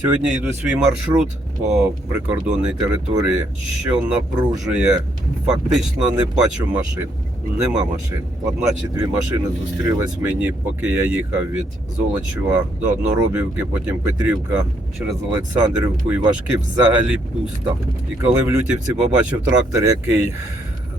Сьогодні йду свій маршрут по прикордонній території, що напружує. Фактично не бачу машин. Нема машин. Одна чи дві машини зустрілись мені, поки я їхав від Золочева до Одноробівки, потім Петрівка через Олександрівку і Важки взагалі пусто. І коли в Лютівці побачив трактор, який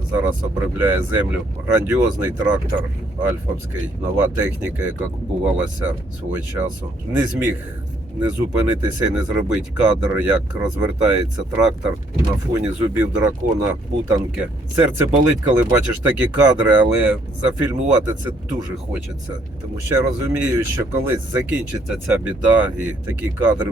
зараз обробляє землю, грандіозний трактор альфовський, нова техніка, яка купувалася свого часу, не зміг не зупинитися і не зробити кадр, як розвертається трактор на фоні зубів дракона, путанки. Серце болить, коли бачиш такі кадри, але зафільмувати це дуже хочеться. Тому що я розумію, що колись закінчиться ця біда, і такі кадри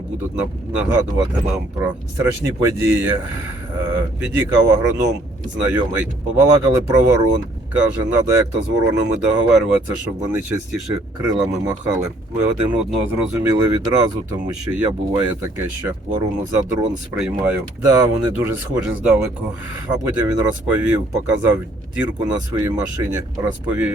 будуть на- нагадувати нам про страшні події. Е, Під'їхав агроном знайомий, побалакали про ворон. Каже, треба як то з воронами договарюватися, щоб вони частіше крилами махали. Ми один одного зрозуміли відразу, тому що я буває таке, що ворону за дрон сприймаю. Да, вони дуже схожі здалеку. А потім він розповів, показав дірку на своїй машині, розповів,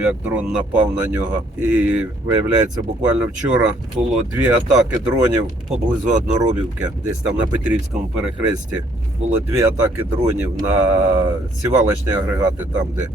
як дрон напав на нього. І виявляється, буквально вчора було дві атаки дронів поблизу Одноробівки, десь там на Петрівському перехресті. Було дві атаки дронів на сівалочні агрегати, там де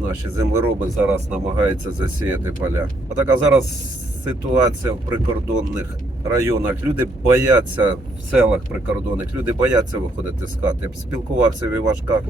наші землероби зараз намагаються засіяти поля. А така зараз ситуація в прикордонних районах. Люди бояться в селах прикордонних, люди бояться виходити з хати. Я спілкувався в Івашках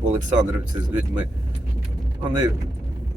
в Олександрівці з людьми. Вони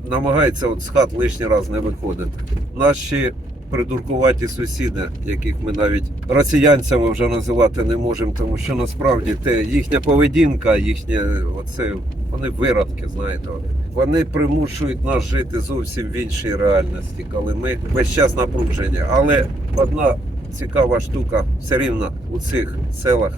намагаються от з хат лишній раз не виходити. Наші придуркуваті сусіди, яких ми навіть росіянцями вже називати не можемо, тому що насправді те їхня поведінка, їхнє оце вони виродки, знаєте. Вони примушують нас жити зовсім в іншій реальності, коли ми весь час напружені. Але одна цікава штука все рівно у цих селах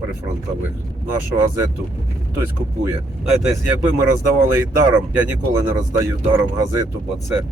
прифронтових нашу газету хтось купує. Знаєте, якби ми роздавали і даром, я ніколи не роздаю даром газету, бо це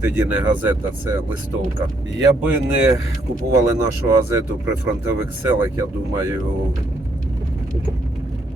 тоді не газета, це листовка. Я би не купували нашу газету при фронтових селах, я думаю,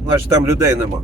значить там людей нема.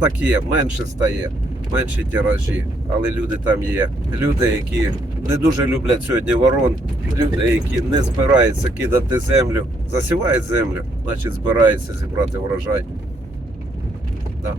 Так є, менше стає, менші тиражі, але люди там є. Люди, які не дуже люблять сьогодні ворон, люди, які не збираються кидати землю, засівають землю, значить збираються зібрати врожай. Да.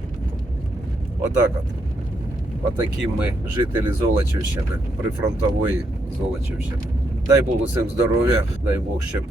Отак от. Отакі ми жителі Золочівщини, прифронтової Золочівщини. Дай Бог усім здоров'я, дай Бог, щоб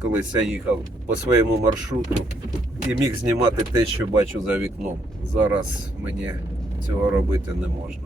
колись я їхав по своєму маршруту і міг знімати те, що бачу за вікном. Зараз мені цього робити не можна.